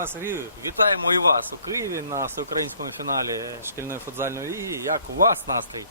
Пане Сергію, вітаємо і вас у Києві на всеукраїнському фіналі шкільної футзальної ліги. Як у вас настрій?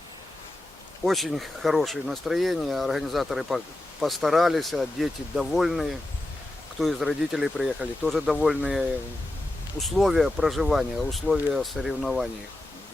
Очень хорошее настроение, организаторы по- постарались, а дети довольные. Кто из родителей приехали, тоже довольные. Условия проживания, условия соревнований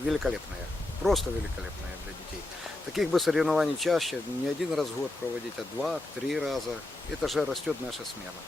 великолепные, просто великолепные для детей. Таких бы соревнований чаще, не один раз в год проводить, а два, три раза. Это же растет наша смена.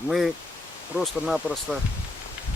Мы просто-напросто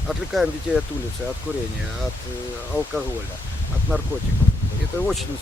отвлекаем детей от улицы, от курения, от э, алкоголя, от наркотиков. Это очень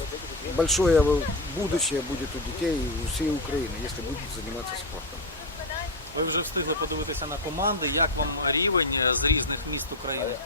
большое будущее будет у детей и у всей Украины, если будут заниматься спортом. Ви вже встигли подивитися на команди. Як вам рівень з різних міст України?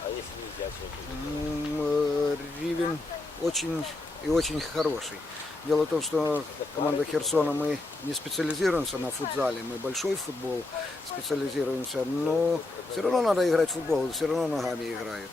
М, э, Ривен очень и очень хороший. Дело в том, что команда Херсона мы не специализируемся на футзале, мы большой футбол специализируемся, но все равно надо играть в футбол, все равно ногами играют.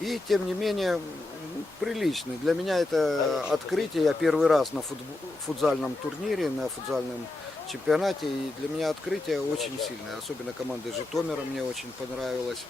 И тем не менее приличный. Для меня это открытие. Я первый раз на футзальном турнире, на футзальном чемпионате. И для меня открытие очень сильное. Особенно команда Житомира мне очень понравилась.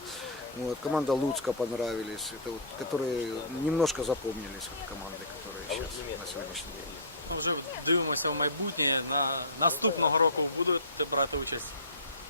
Вот, команда Луцка понравились. Это вот, которые немножко запомнились вот, команды, которые сейчас на сегодняшний день. Вже дивимося в майбутнє. На наступного року будете брати участь.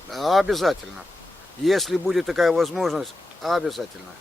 Обязательно. Если будет такая возможность, обязательно.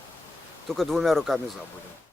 Только двумя руками за будем.